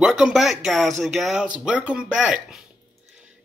Welcome back, guys and gals. Welcome back.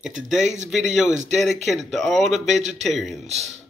And today's video is dedicated to all the vegetarians.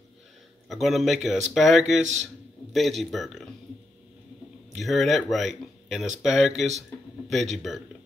I'm going to make an asparagus veggie burger. You heard that right. An asparagus veggie burger.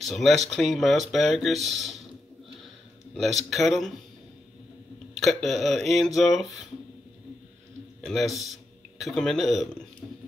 So let's clean my asparagus. Let's cut them. Cut the uh, ends off. And let's cook them in the oven.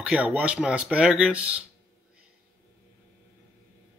Okay, I washed my asparagus.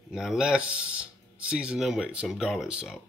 Now let's season them with some garlic salt.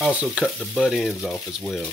Also cut the butt ends off as well.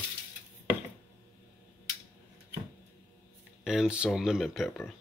And some lemon pepper.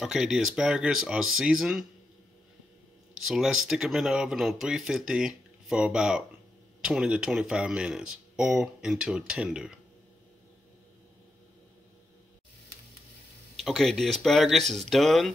Okay, the asparagus are seasoned. So let's stick them in the oven on 350 for about 20 to 25 minutes or until tender. Okay, the asparagus is done.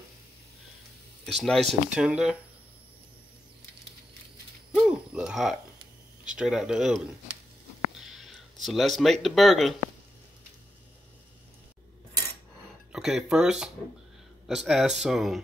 It's nice and tender. Woo, look hot. Straight out the oven. So let's make the burger. Okay, first Let's add some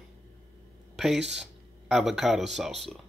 paste avocado salsa,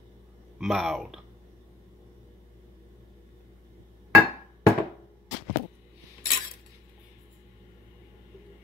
mild.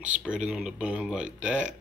Spread it on the bun like that.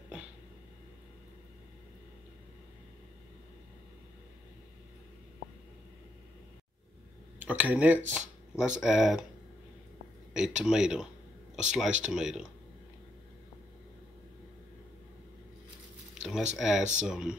Okay, next, let's add a tomato, a sliced tomato. Then let's add some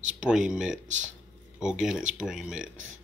spring mix, organic spring mix.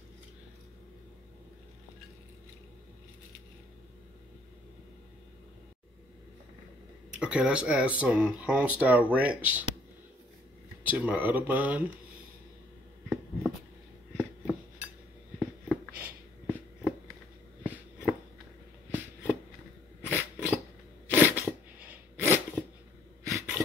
Okay, let's add some homestyle ranch to my other bun.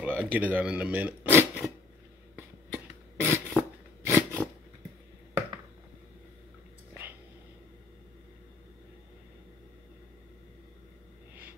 I'll get it out in a minute.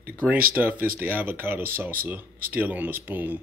The green stuff is the avocado salsa, still on the spoon.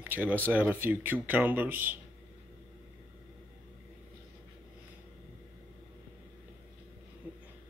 Okay, let's add a few cucumbers.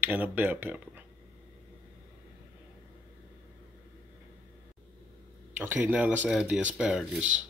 And a bell pepper. Okay, now let's add the asparagus.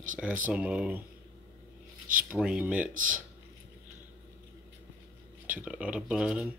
Let's add some uh, spring mix to the other bun.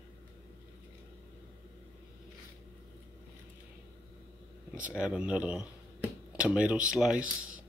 Let's add another tomato slice.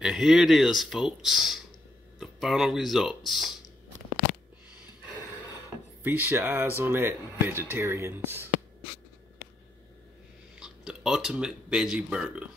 And here it is, folks. The final results. Feast your eyes on that, vegetarians the ultimate veggie burger.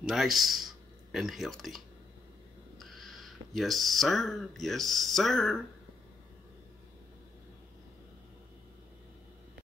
Nice and healthy. Yes, sir. Yes, sir.